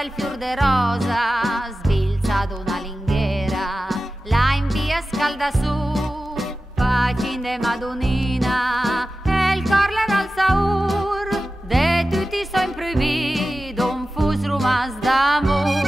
bel fior de rosa, svilza ad una linghera, la invia scalda su, facinde madonina, e il cor le dal saur, de tutti so improvido, un fus rumas d'amor,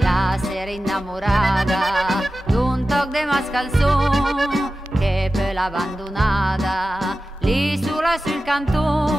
la sera innamorada, d'un toc de mascalzon, che per l'abbandonata, lì sulla sul cantone,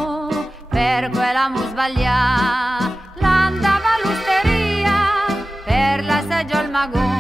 per quella mu sbagliata l'andava all'osteria per l'assaggio al magon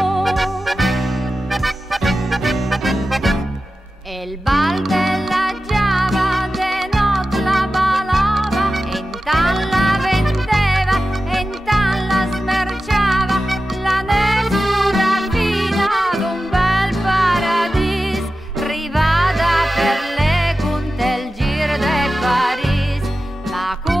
Taco.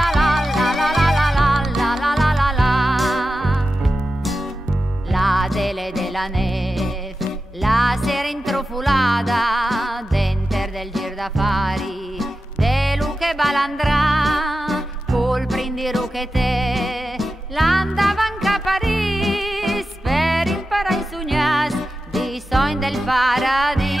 Della nef la sera intrufulada denter del gir d'affari de Luche Balandrà col prindiru che te l'andavan a Paris per imparare i sognas di sogni del paradis.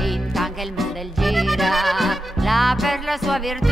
Intanto il mondo gira là per la sua virtù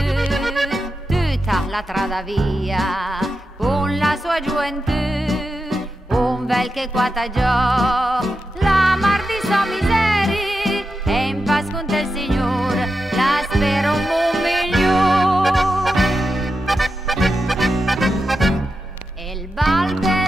tutta la trada via con la sua gioventù che kvata jo. La mar di so miseri è in pace con te Signor, la spero un mondo miglior. El balde